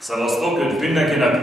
Szevasztok, üdv mindenkinek!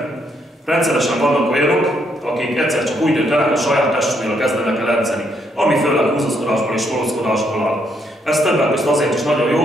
Rendszeresen vannak olyanok, akik egyszer csak úgy döntenek, hogy saját testújjal kezdenek el edzeni, ami főleg húzaszkodásból és tolózkodásból áll. Ez többek között azért is nagyon jó,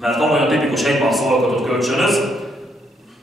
mert nem olyan tipikus egyben szolgatot kölcsönöz,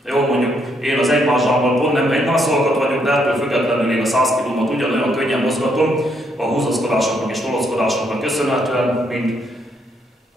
jó, mondjuk én az egymással pont nem egymás szolgat vagyok, de ettől függetlenül én a 100 kilómat ugyanolyan könnyen mozgatom a húzaszkodásoknak és tolózkodásoknak köszönhetően, mint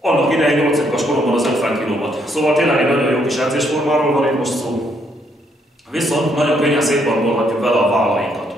annak idején 8 koromban az 50 kilómat. Szóval tényleg egy nagyon jó kis edzésformáról van itt most szó. Viszont nagyon könnyen szétbarbolhatjuk vele a vállainkat.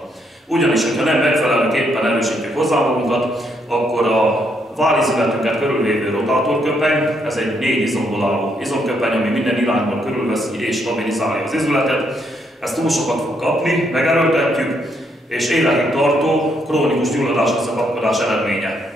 Ugyanis, hogyha nem megfelelőképpen erősítjük hozzá magunkat, akkor a vállizületünket körülvévő rotátorköpeny, ez egy négy izomból álló izomköpeny, ami minden irányban körülveszi és stabilizálja az izületet. Ezt túl sokat fog kapni, megerőltetjük, és évekig tartó krónikus gyulladás a eredménye.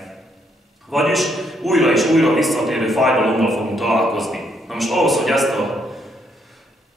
Vagyis újra és újra visszatérő fájdalommal fogunk találkozni. Na most ahhoz, hogy ezt a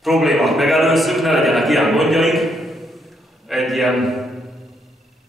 problémát megelőzzük, ne legyenek ilyen gondjaink, egy ilyen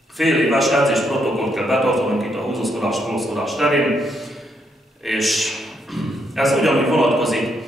fél éves edzés protokollt kell betartanunk itt a húzózkodás, kolózkodás terén, és ez ugyanúgy vonatkozik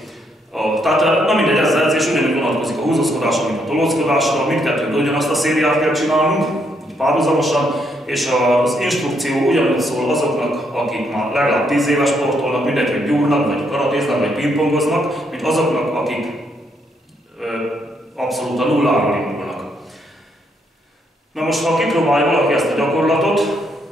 a, tehát na mindegy, ez az edzés ugyanúgy vonatkozik a húzózkodásra, mint a tolózkodásra, mindkettőt ugyanazt a szériát kell csinálnunk, párhuzamosan, és az instrukció ugyanúgy szól azoknak, akik már legalább 10 éves sportolnak, mindegy, hogy gyúrnak, vagy karatéznak, vagy pingpongoznak, mint azoknak, akik ö, abszolút a nulláról indulnak. Na most, ha kipróbálja valaki ezt a gyakorlatot,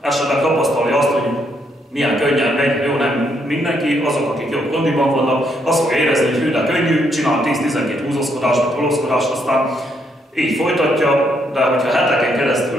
esetleg tapasztalja azt, hogy milyen könnyen megy, jó, nem mindenki, azok, akik jobb kondiban vannak, azt fogja érezni, hogy hű, de könnyű, csinál 10-12 húzózkodást, vagy tolózkodást, aztán így folytatja, de hogyha heteken keresztül,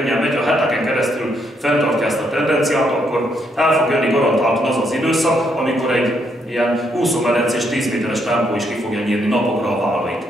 könnyen megy, ha heteken keresztül fenntartja ezt a tendenciát, akkor el fog jönni garantáltan az az időszak, amikor egy ilyen úszómedencés 10 méteres tempó is ki fogja nyírni napokra a vállait.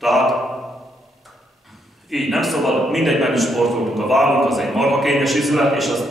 Tehát így nem szabad, mindegy menő sportoltunk a vállunk, az egy marha kényes izület, és azt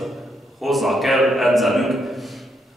hozzá kell edzenünk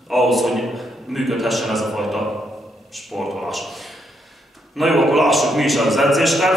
ahhoz, hogy működhessen ez a fajta sportolás. Na jó, akkor lássuk mi is az edzésterv.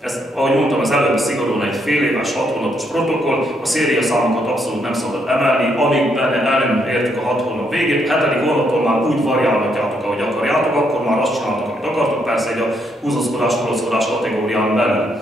Ez, ahogy mondtam, az előbb szigorúan egy fél éves, hat hónapos protokoll, a széria számokat abszolút nem szabad emelni, amíg benne nem értük a hat hónap végét, hetedik hónaptól már úgy variálhatjátok, ahogy akarjátok, akkor már azt csináltok, amit akartok, persze egy a húzózkodás, kolozkodás kategórián belül.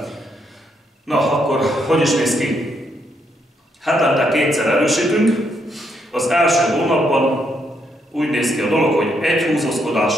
Na, akkor hogy is néz ki? Hetente kétszer erősítünk. Az első hónapban úgy néz ki a dolog, hogy egy húzózkodás,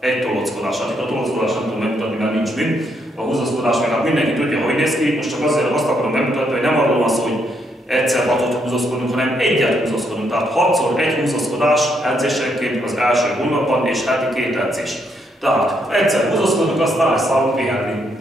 egy tolózkodás. Hát itt a tolózkodás nem tudom megmutatni, mert nincs mind. A húzózkodás meg hát mindenki tudja, hogy néz ki. Most csak azért azt akarom megmutatni, hogy nem arról van szó, hogy egyszer hatot húzózkodunk, hanem egyet húzózkodunk. Tehát hatszor egy húzózkodás edzésenként az első hónapban és heti két edzés. Tehát egyszer húzózkodunk, aztán elszállunk pihenni.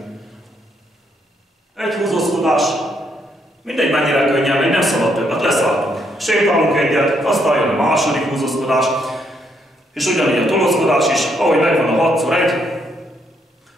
Egy húzózkodás, mindegy mennyire könnyen megy, nem szabad többet, leszálltunk. Sétálunk egyet, aztán jön a második húzózkodás, és ugyanígy a tolózkodás is, ahogy megvan a 6 1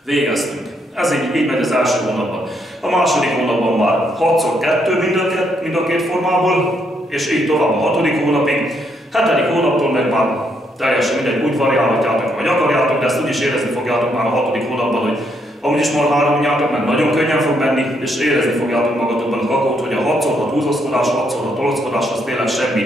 végeztünk. Ez így, így megy az első hónapban. A második hónapban már 6 2 mind a, két, mind a két formából, és így tovább a hatodik hónapig. Hetedik hónaptól meg már teljesen mindegy, úgy variálhatjátok, vagy akarjátok, de ezt úgy érezni fogjátok már a hatodik hónapban, hogy amúgy is már három nyátok, meg nagyon könnyen fog menni, és érezni fogjátok magatokban a kakaót, hogy a 6 x 6 húzózkodás, 6 x 6 tolózkodás, az tényleg semmi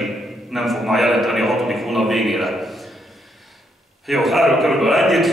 nem fog már jelenteni a hatodik hónap végére. Jó, erről körülbelül ennyit.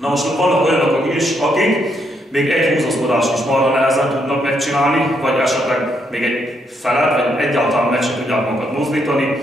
Na most vannak olyanok is, akik még egy húzózkodást is marha nehezen tudnak megcsinálni, vagy esetleg még egy felet, vagy egyáltalán meg sem tudják magukat mozdítani.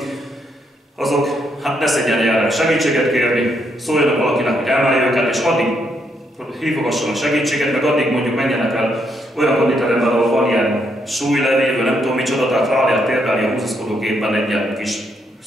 Azok, hát ne erre segítséget kérni, szóljanak valakinek, hogy emelje őket, és addig a segítséget, meg addig mondjuk menjenek el olyan konditeremben, ahol van ilyen súlylevévő, nem tudom micsoda, tehát rá lehet térdelni a húzózkodógépben egy ilyen kis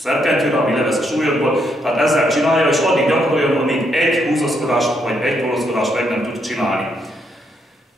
szerkentyűre, ami levesz a súlyodból, tehát ezzel csinálja, és addig gyakoroljon, amíg egy húzózkodást vagy egy tolózkodást meg nem tud csinálni.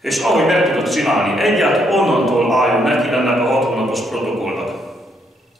És ahogy meg tudod csinálni egyet, onnantól álljon neki ennek a hat hónapos protokollnak.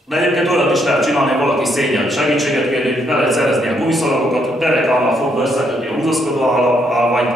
De egyébként olyat is lehet csinálni, hogy valaki szégyen segítséget kérni, be lehet szerezni a gumiszalagokat, derekálnál fogva összekötni a húzózkodó állványt,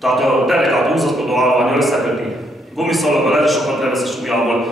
tehát a derekát húzózkodó állvány összeköti gumiszalaggal, ez sokat levesz a súlyából,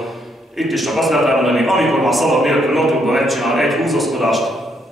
itt is csak azt lehet elmondani, amikor már szabad nélkül notebookban megcsinál egy húzózkodást,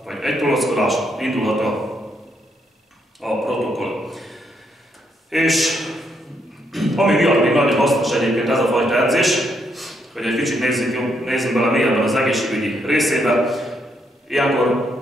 vagy egy tolózkodást, indulhat a, a protokoll. És ami miatt még nagyon hasznos egyébként ez a fajta edzés, hogy egy kicsit nézzük, jó, nézzünk bele mélyebben az egészségügyi részébe. Ilyenkor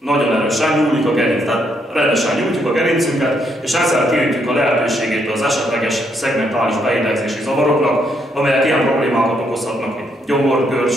nagyon erősen nyúlik a gerinc, tehát rendesen nyújtjuk a gerincünket, és ezzel kiütjük a lehetőségét az esetleges szegmentális beidegzési zavaroknak, amelyek ilyen problémákat okozhatnak, mint gyomorgörcs,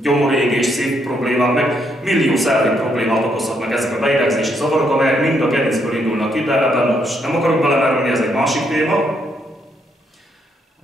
gyomorégés, szív problémák, meg millió szervi problémát okozhatnak ezek a beidegzési zavarok, amelyek mind a gerincből indulnak ki, de ebben most nem akarok belemerülni, ez egy másik téma.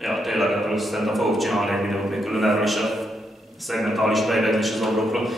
Ja, tényleg erről szerintem fogok csinálni egy videót még külön erről is a szegmentális beidegzési zavarokról.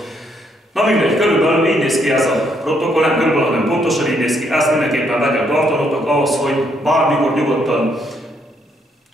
Na mindegy, körülbelül így néz ki ez a protokoll, nem körülbelül, hanem pontosan így néz ki, ezt mindenképpen be kell tartanotok ahhoz, hogy bármikor nyugodtan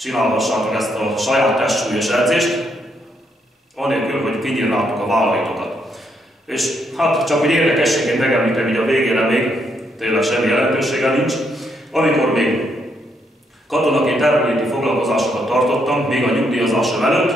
csinálhassátok ezt a saját testsúlyos edzést, anélkül, hogy kinyírnátok a vállaitokat. És hát csak hogy érdekességként megemlítem, hogy a végére még tényleg semmi jelentősége nincs. Amikor még katonaként erőléti foglalkozásokat tartottam, még a nyugdíjazásom előtt,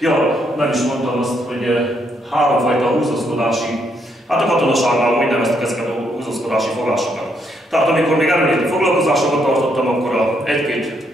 ja, nem is mondtam azt, hogy eh, háromfajta húzózkodási, hát a katonaságnál úgy neveztek ezeket a húzózkodási fogásokat. Tehát amikor még erőléti foglalkozásokat tartottam, akkor a egy-két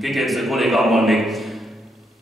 kiképző kollégámmal még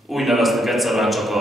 úgy neveztek egyszerűen csak a,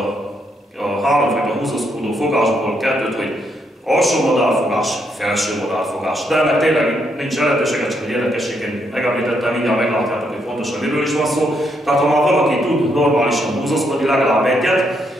a háromfajta húzózkodó fogásból kettőt, hogy alsó modálfogás, felső modálfogás. De ennek tényleg nincs jelentősége, csak egy érdekességén megemlítettem, mindjárt meglátjátok, hogy pontosan miről is van szó. Tehát ha már valaki tud normálisan húzózkodni, legalább egyet,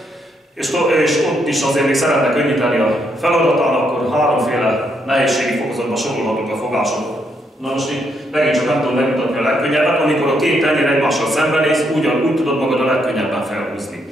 és, és ott is azért még szeretne könnyíteni a feladatán, akkor háromféle nehézségi fokozatban sorolhatunk a fogások Na most itt megint csak nem tudom megmutatni a legkönnyebben, amikor a két tenyér egymással szembenéz, úgy, úgy tudod magad a legkönnyebben felhúzni.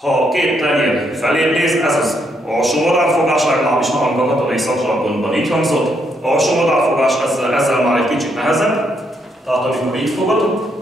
Ha a két tenyér felé néz, ez az alsó madárfogás, legalábbis nálunk a katonai szakzsargonban így hangzott. Alsó madárfogás ezzel, ezzel már egy kicsit nehezebb, tehát amikor így fogod,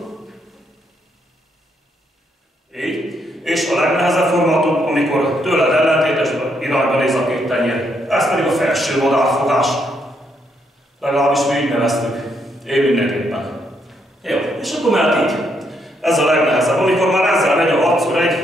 így. És a legnehezebb formátum, amikor tőled ellentétes irányba néz a két tenyér. Ez pedig a felső madárfogás. Legalábbis mi így neveztük. Én mindenképpen. Jó, és akkor mehet így. Ez a legnehezebb. Amikor már ezzel megy a 6 egy,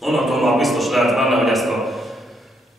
onnantól már biztos lehet benne, hogy ezt a,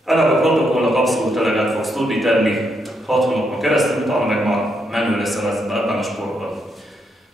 ennek a protokollnak abszolút eleget fogsz tudni tenni 6 hónapon keresztül, utána meg már menő leszel ebben a sportban.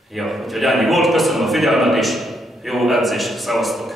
Ja, úgyhogy ennyi volt, köszönöm a figyelmet, és jó edzés, szevasztok!